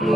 My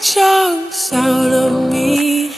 chunks out of me.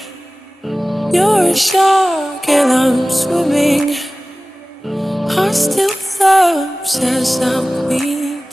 You're a shark and I'm swimming. Heart still throbs as I'm weak.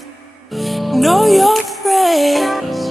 Know your friends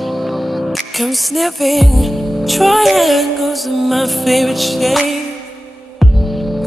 come sniffing. Triangles are my favorite shape.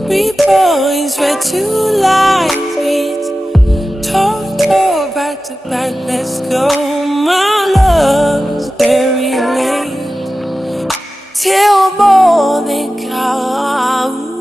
Three points where two lines meet. To toe, back to back, let's go. My love's very late till morning comes.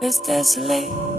Let's desolate.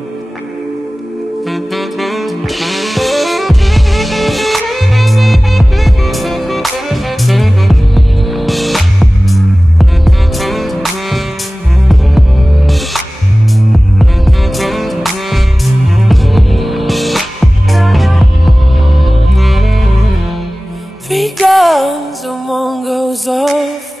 Three guns and one goes off.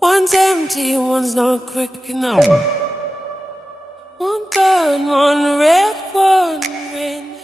One's empty, one's not quick enough. One burn, one red, one red.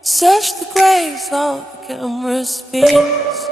Search the graves while the camera spins.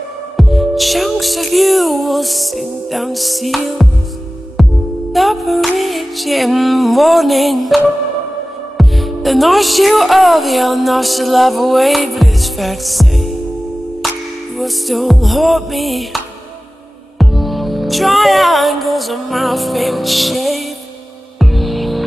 Chunks of you will sink down seals. The bridge in morning. The noise you of to love away, but it's fair to say will still haunt me. Triangles are my favorite shape.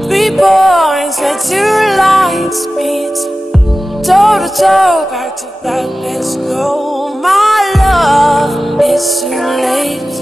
Three points where two lines meet. Toe to toe, back to back, let's go. My love, it's too late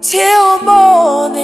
till morning.